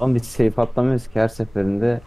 Ama biz safe atlamıyoruz ki her seferinde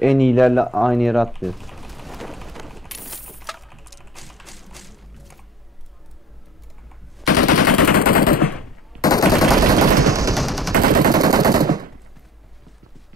en iyilerle aynı yere atlıyoruz.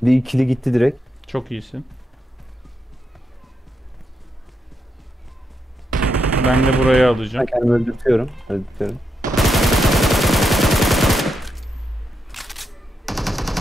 Bir ikili gitti direkt. Çok iyisin. Ben de burayı Ben alacağım. kendimi öldürtüyorum. Öldürtüyorum.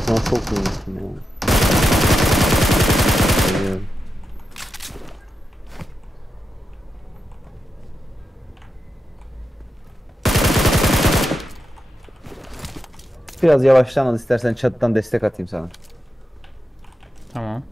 An çok vurmuşsun ya. Geliyorum. Biraz yavaştan al istersen çatıdan destek atayım sana. Tamam.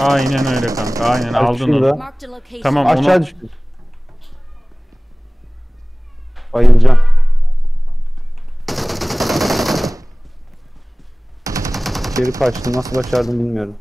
Aynen öyle kanka. Aynen Ay, aldın şurada. onu. Tamam Aşağı onu düştü. Bayılacağım. Geri kaçtım. Nasıl başardım bilmiyorum.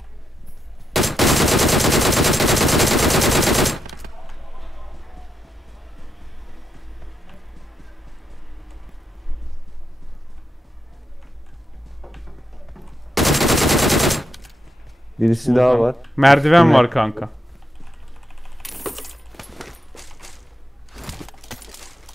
Birisi daha var. merdiven Evet. var kanka.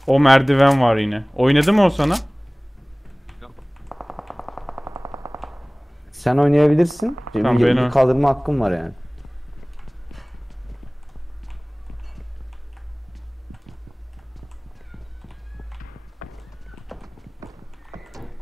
O merdiven var yine. Oynadı mı o sana? Sen oynayabilirsin. Tamam, bir, ben bir kaldırma hakkım var yani.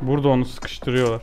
Burada onu sıkıştırıyorlar.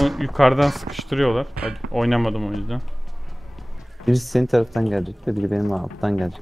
Onu yukarıdan sıkıştırıyorlar. Hadi, oynamadım o yüzden. Birisi senin taraftan gelecek de biri benim alttan gelecek.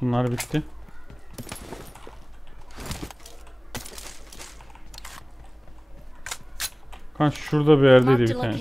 Bunlar bitti. Kan şurada bir yerdeydi bir tane.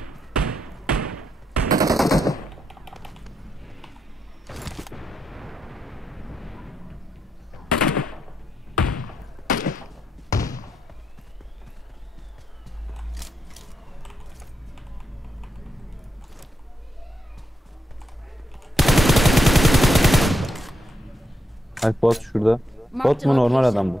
Alp bot şurada. Bot mu normal adam bu?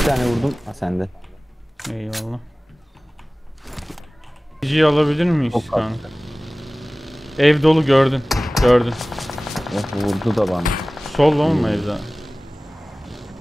Bir tane vurdum. Ha sende. Eyvallah. Geceyi alabilir miyiz Çok kanka? Ev dolu gördün. Gördün. Oh, vurdu da bana. Sol olma evde.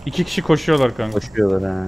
İki kişi koşuyorlar kanka. Koşuyorlar ha.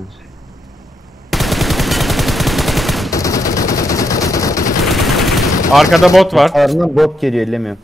Arkada bot var. Ardından bot geliyor ellemiyorum.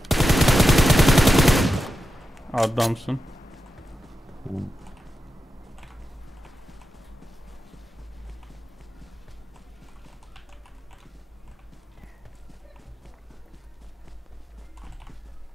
Adamsın.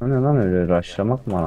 Ne lan öyle? Rushlamak mı var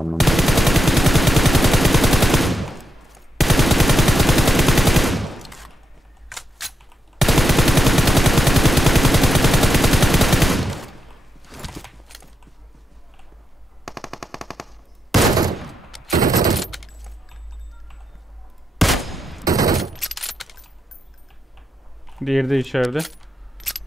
Diğeri de içeride.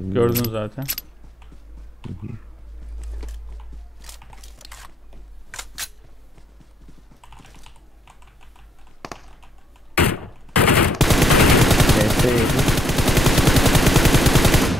Gördün zaten.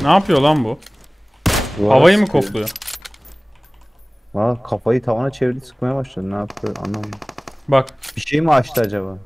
Ne yapıyor lan bu? Duvara Havayı mı sıkıyor. kokluyor? Valla kafayı tavana çevirdi sıkmaya başladı. Ne yaptı anlamadım. Bak Bir şey mi açtı acaba?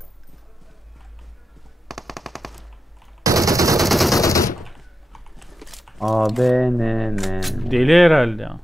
AB ne ne. deli herhalde ya.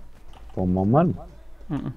Bomban var mı? Hı hı.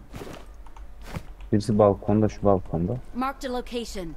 Birisi balkonda şu balkonda. Marked a location.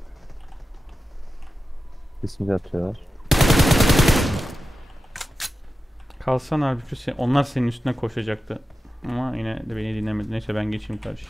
İsmi atıyorlar. Kalsan halbuki sen- onlar senin üstüne koşacaktı. Ama yine de beni dinlemedi. Neyse ben geçeyim karşı.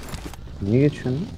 Niye geçiyorsun?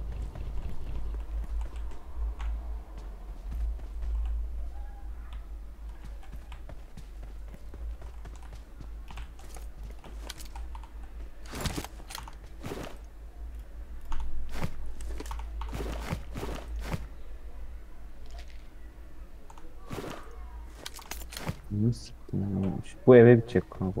Ne siktim bunu? Bu eve bitecek kanka.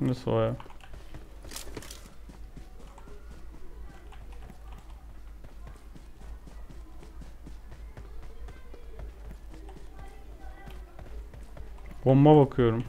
Nasıl o ya? Bomba bakıyorum.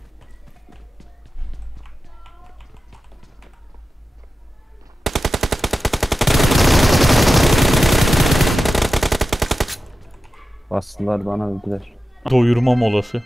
Bastılar bana öldüler. Doyurma molası.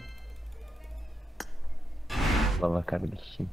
Valla kardeşim.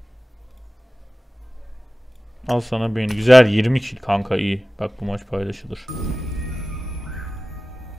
Al sana beğeni. Güzel 20 kill kanka iyi. Bak bu maç paylaşılır.